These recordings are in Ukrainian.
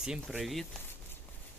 Всім привіт!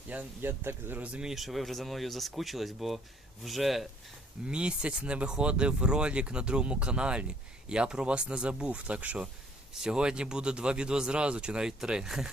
Я, я так розумію, що ви вже за мною заскучились, бо вже місяць не виходив ролик на другому каналі. Я про вас не забув, так що сьогодні буде два відео зразу, чи навіть три.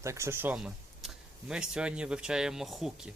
Так що що ми? Ми сьогодні вивчаємо хуки.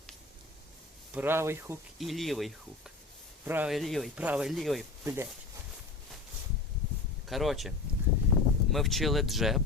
Правий хук і лівий хук. Правий, лівий, правий, лівий, блять. Коротше, ми вчили джеб.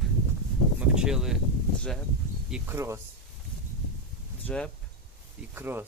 Ми вчили джеб і крос. Джеб і крос.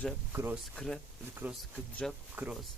Джеб, крос, креп, крос, джеб, крос.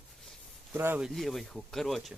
Правий, лівий хук. Коротше,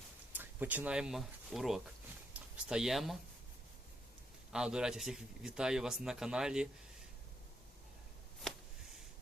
починаємо урок. Встаємо. А, до речі, всіх вітаю вас на каналі.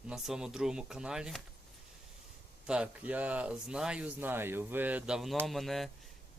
На своєму другому каналі. Так, я знаю, знаю. Ви давно мене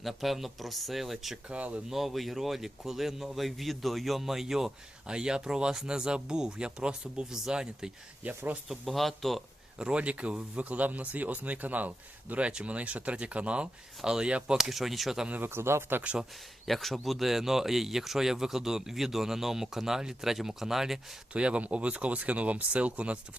напевно просили, чекали новий ролик, коли нове відео, йо-майо. А я про вас не забув. Я просто був зайнятий. Я просто багато роликів викладав на свій основний канал. До речі, в мене ще третій канал, але я поки що нічого там не викладав. Так що, якщо буде но, якщо я викладу відео на новому каналі, третьому каналі, то я вам обов'язково скину вам ссылку на в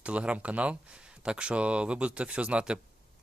телеграм-канал. Так що ви будете все знати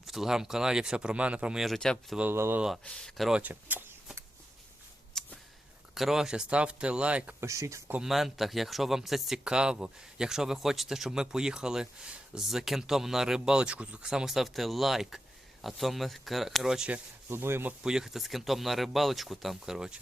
в телеграм-каналі, все про мене, про моє життя. ла-ла-ла. Коротше. Коротше, ставте лайк, пишіть в коментах, якщо вам це цікаво. Якщо ви хочете, щоб ми поїхали з кентом на рибалочку, то так само ставте лайк. А то ми, коротше, плануємо поїхати з кентом на рибалочку там, коротше.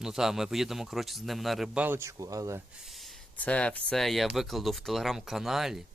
Ну так, ми поїдемо, коротше, з ним на рибалочку, але це все я викладу в телеграм-каналі.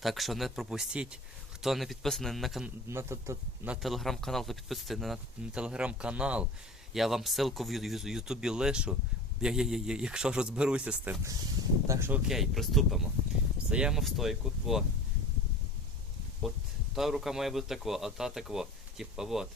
Так що не пропустіть. Хто не підписаний на, на, та- на телеграм-канал, то підписуйтесь на, на телеграм-канал. Я вам ссылку в Ютубі лишу. Я, я, я, я, якщо розберуся з тим. Так що окей, приступимо. Стаємо в стойку. Во. От та рука має бути тако, а та тако. Типа, от.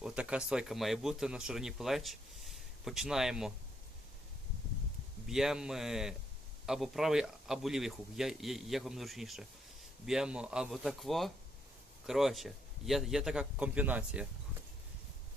От така стойка має бути на ширині плеч. Починаємо. Б'ємо е, або правий, або лівий хук. Я, я, як вам зручніше. Б'ємо або такво. Коротше, є, є така комбінація.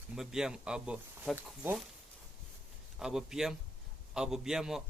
Ми б'ємо або такво, або п'ємо, або б'ємо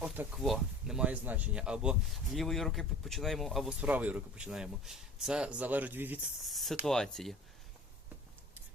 отакво. Немає значення. Або з лівої руки починаємо, або з правої руки починаємо. Це залежить від, від ситуації.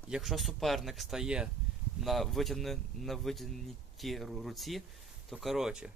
Якщо суперник стає на витягне, на витягнутій руці, то коротше,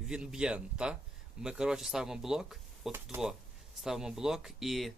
він б'є, та? Ми, коротше, ставимо блок, от дво, ставимо блок і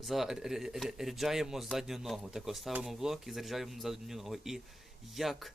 заряджаємо задню ногу. Тако, ставимо блок і заряджаємо задню ногу. І як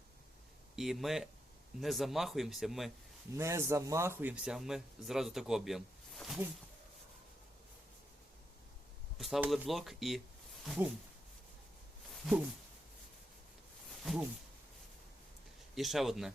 і ми не замахуємося, ми не замахуємося, а ми зразу тако б'ємо. Бум. Поставили блок і бум. Бум. Бум. І ще одне.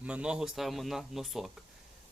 Ми ногу ставимо на носок.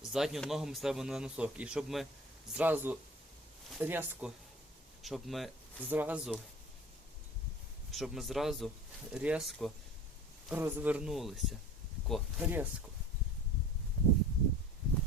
Задню ногу ми ставимо на носок. І щоб ми зразу різко, щоб ми зразу, щоб ми зразу різко розвернулися. Ко, різко.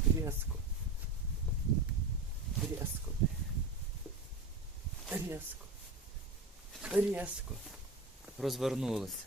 Різко. Різко. Різко. Різко. Розвернулися.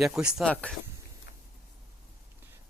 Якось так.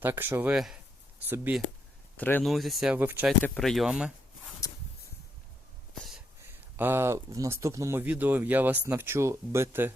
Так що ви собі тренуйтеся, вивчайте прийоми. А в наступному відео я вас навчу бити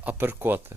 аперкоти.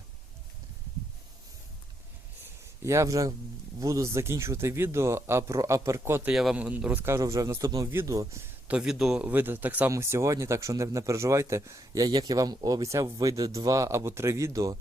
Я вже буду закінчувати відео, а про аперкоти я вам розкажу вже в наступному відео. То відео вийде так само сьогодні, так що не, не переживайте. Я, як я вам обіцяв, вийде два або три відео.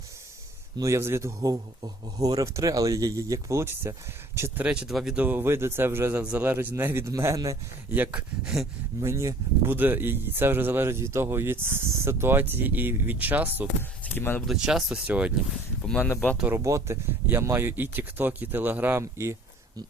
Ну, я взагалі го- го- говорив три, але як вийде, чи три, чи два відео вийде, це вже залежить не від мене, як мені буде, і це вже залежить від того, від ситуації і від часу. Скільки в мене буде часу сьогодні, бо в мене багато роботи. Я маю і TikTok, і Telegram, і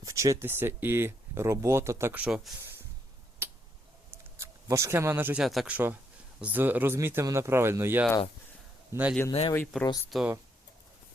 вчитися, і робота, так що важке в мене життя, так що зрозумійте мене правильно, я не лінивий, просто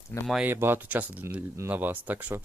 немає багато часу на вас. Так що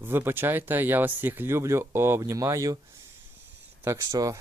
вибачайте, я вас всіх люблю, обнімаю. Так що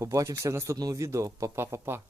Побачимося в наступному відео. Па-па-па-па.